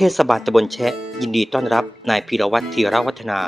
เทศบาลตำบลแชะ ยินดีต้อนรับนายพีรวัตรธีรวัฒนา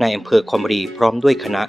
ในายอำเภอคอมบรีพร้อมด้วยคณะ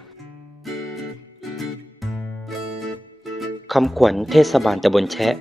คำขวัญเทศบาลตำบลแชะ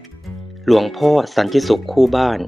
หลวงพ่อสันติสุขคู่บ้าน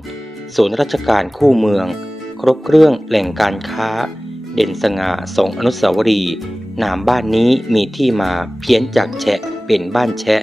ศูนย์ราชการคู่เมือง ครบเครื่องแหล่งการค้า เด่นสง่าทรงอนุสาวรีย์นามบ้านนี้มีที่มาเพี้ยนจากแชะเป็นบ้านแชะ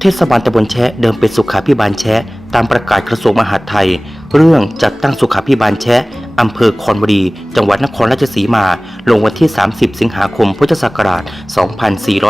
เทศบาลตำบลแชะเดิมเป็นสุขาพิบาลแชะตามประกาศกระทรวงมหาดไทย เรื่องจัดตั้งสุขาพิบาลแชะอำเภอคอนบุรี จังหวัดนครราชสีมา ลงวันที่ 30 สิงหาคม พุทธศักราช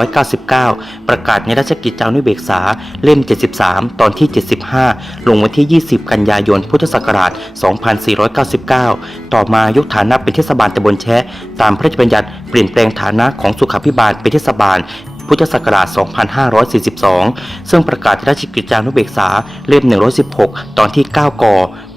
2499 ประกาศในราชกิจจานุเบกษา เล่ม 73 ตอนที่ 75 ลงวันที่ 20 กันยายน พุทธศักราช 2499 ต่อมายกฐานะเป็นเทศบาลตำบลแชะตามพระราชบัญญัติเปลี่ยนแปลงฐานะของสุขาพิบาลเป็นเทศบาล พุทธศักราช 2542 ซึ่งประกาศราชกิจจานุเบกษาเล่ม 116 ตอนที่ 9 ก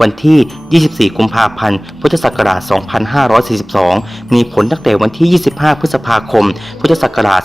วันที่ 24 กุมภาพันธ์ พุทธศักราช 2542 มีผลตั้งแต่วันที่ 25 พฤษภาคม พุทธศักราช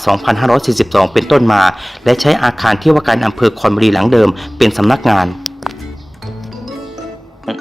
2542 เป็นต้นมา และใช้อาคารที่ว่าการอำเภอคอนบุรีหลังเดิม เป็นสำนักงาน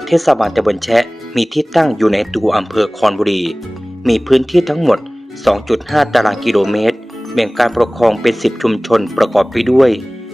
เทศบาลตำบลแชะ มีที่ตั้งอยู่ในตัวอำเภอคอนบุรี มีพื้นที่ทั้งหมด 2.5 ตารางกิโลเมตร แบ่งการปกครองเป็น 10 ชุมชนประกอบไปด้วย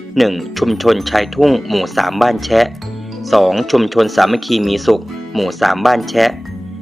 1. ชุมชนชายทุ่งหมู่ 3 บ้านแชะ 2. ชุมชนสามัคคีมีสุข หมู่ 3 บ้านแชะ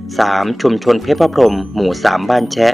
3. ชุมชนเพชรพระพรมหมู่ 3 บ้านแชะ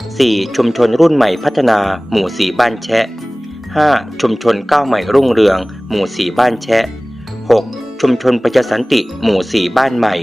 4. ชุมชนรุ่นใหม่พัฒนา หมู่ 4 บ้านแชะ 5. ชุมชนก้าวใหม่รุ่งเรือง หมู่ 4 บ้านแชะ 6. ชุมชนประชาสันติ หมู่ 4 บ้านใหม่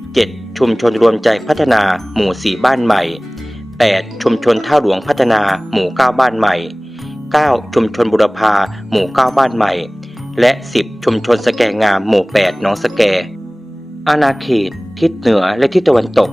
7. ชุมชนรวมใจพัฒนา หมู่ 4 บ้านใหม่ 8. ชุมชนท่าหลวงพัฒนาหมู่ 9 บ้านใหม่ 9. ชุมชนบุรพาหมู่ 9 บ้านใหม่ และ 10 ชุมชนสแกงามหมู่ 8 หนองสแก อาณาเขต ทิศเหนือและทิศตะวันตก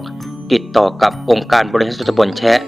ติดต่อกับองค์การบริหารส่วนตำบลแชะ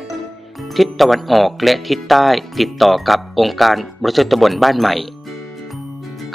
ทิศตะวันออกและทิศใต้ติดต่อกับองค์การบริหารส่วนตำบลบ้านใหม่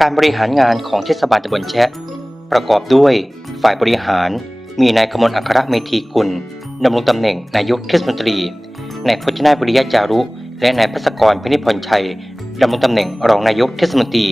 การบริหารงานของเทศบาลตำบลแชะ ประกอบด้วย ฝ่ายบริหารมีนายกมลอัครเมธีกุล ดำรงตำแหน่งนายกเทศมนตรีนายพจนาบุริยะจารุ และนายพัศกรพินิพรชัยดำรงตำแหน่งรองนายกเทศมนตรี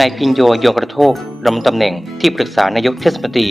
นายพินโยโยกระโทกดำรงตำแหน่งที่ปรึกษานายกเทศมนตรี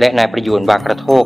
และนายประยูนวากระโทก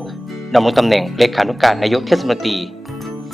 ดำรงตำแหน่งเลขานุการนายกเทศมนตรี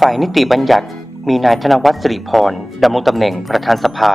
ฝ่ายนิติบัญญัติ มีนายธนวัฒน์สิริพรดำรงตำแหน่งประธานสภา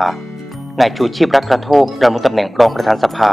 นายชูชีพรักกระโทกดำรงตำแหน่งรองประธานสภา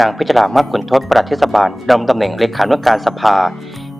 นางพิจารามากขุนทศประเทศบาลดำรงตำแหน่งเลขานุการสภา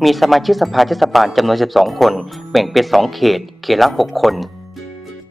มีสมาชิกสภาเทศบาลจำนวน 12 คน แบ่งเป็น 2 เขต เขตละ 6 คน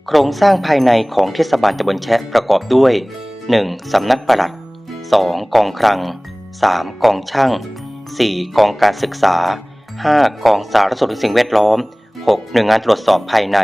โครงสร้างภายในของเทศบาลตำบลแชะประกอบด้วย 1. สำนักปลัด 2. กองคลัง 3. กองช่าง 4. กองการศึกษา 5. กองสารสนเทศสิ่งแวดล้อม 6. หน่วยงานตรวจสอบภายใน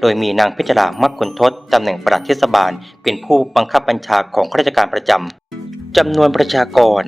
โดยมีนางพิจารามากขุนทศตำแหน่งปลัดเทศบาล เป็นผู้บังคับบัญชาของข้าราชการประจำจำนวนประชากร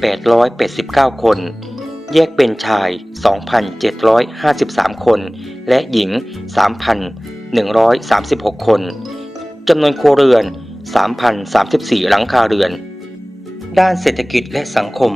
5,889 คน แยกเป็นชาย 2,753 คน และหญิง 3,136 คน จำนวนครัวเรือน 3,034 หลังคาเรือน ด้านเศรษฐกิจและสังคม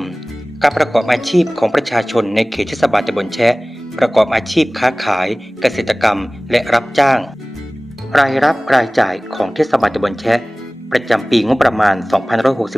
การประกอบอาชีพของประชาชนในเขตเทศบาลตำบลแชะ ประกอบอาชีพค้าขาย เกษตรกรรม และรับจ้าง รายรับรายจ่ายของเทศบาลตำบลแชะ ประจำปีงบประมาณ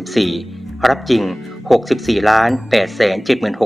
2564 รับจริง 64ล้าน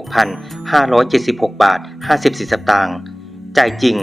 876,576 บาท 54 สตางค์จ่ายจริง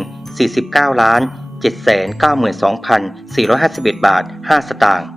49ล้าน792,451 บาท 5 สตางค์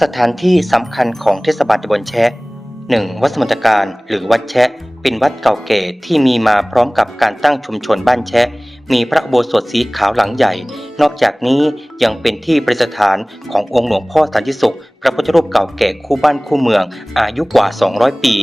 สถานที่สำคัญของเทศบาลตำบลแชะ 1. วัดสมณฑการหรือวัดแชะ เป็นวัดเก่าแก่ที่มีมาพร้อมกับการตั้งชุมชนบ้านแชะ มีพระโบสถสีขาวหลังใหญ่ นอกจากนี้ยังเป็นที่ประดิษฐานขององค์หลวงพ่อสันติสุข พระพุทธรูปเก่าแก่คู่บ้านคู่เมือง อายุกว่า 200 ปี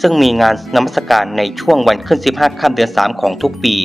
ซึ่งมีงานนมัสการในช่วงวันขึ้น 15 ค่ำเดือน 3 ของทุกปี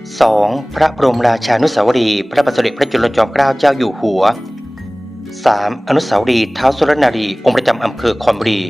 2. พระบรมราชานุสาวรีย์พระบาทสมเด็จพระจุลจอมเกล้าเจ้าอยู่หัว 3. อนุสาวรีย์เท้าสุรนารีองค์ประจำอำเภอคอนบุรี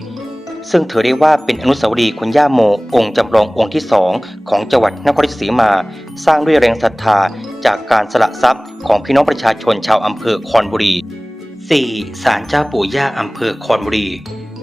ซึ่งถือได้ว่าเป็นอนุสาวรีย์คุณย่าโม องค์จำลององค์ที่สองของจังหวัดนครราชสีมา สร้างด้วยแรงศรัทธาจากการสละทรัพย์ของพี่น้องประชาชนชาวอำเภอคอนบุรี 4. ศาลเจ้าปู่ย่าอำเภอคอนบุรี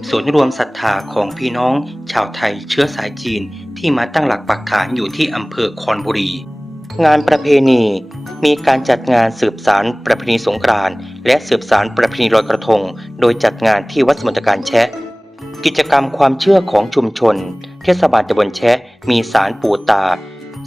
ศูนย์รวมศรัทธาของพี่น้อง ชาวไทยเชื้อสายจีนที่มาตั้งหลักปักฐานอยู่ที่อำเภอคอนบุรี งานประเพณี มีการจัดงานสืบสารประเพณีสงกรานต์และสืบสารประเพณีลอยกระทง โดยจัดงานที่วัดสมณฑการแชะ กิจกรรมความเชื่อของชุมชน เทศบาลตำบลแชะมีศาลปู่ตา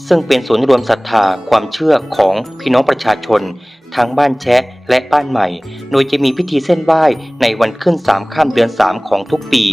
ซึ่งเป็นศูนย์รวมศรัทธาความเชื่อของพี่น้องประชาชน ทั้งบ้านแชะและบ้านใหม่ โดยจะมีพิธีเส้นไหว้ในวันขึ้นสามข้ามเดือนสามของทุกปี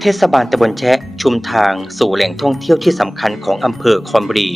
เทศบาลตำบลแชะชุมทางสู่แหล่งท่องเที่ยวที่สำคัญของอำเภอคอนบุรี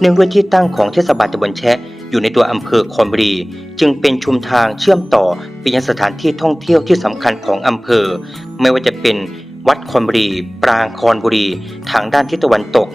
เนื่องด้วยที่ตั้งของเทศบาลตำบลแชะ อยู่ในตัวอำเภอคอนบุรี จึงเป็นชุมทางเชื่อมต่อไปยังสถานที่ท่องเที่ยวที่สำคัญของอำเภอ ไม่ว่าจะเป็นวัดคอนบุรี ปรางคอนบุรี ทางด้านทิศตะวันตก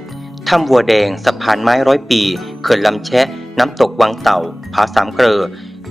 ถ้ำวัวแดงสะพานไม้ร้อยปี เขื่อนลำแชะ น้ำตกวังเต่า ผาสามเกลอ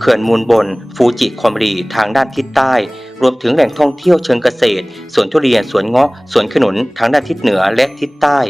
เขื่อนมูลบน ฟูจิคอมบุรีทางด้านทิศใต้ รวมถึงแหล่งท่องเที่ยวเชิงเกษตร สวนทุเรียน สวนเงาะ สวนขนุน ทางด้านทิศเหนือและทิศใต้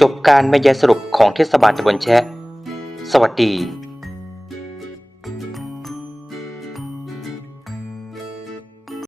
จบการบรรยายสรุปของเทศบาลตำบลแชะ สวัสดี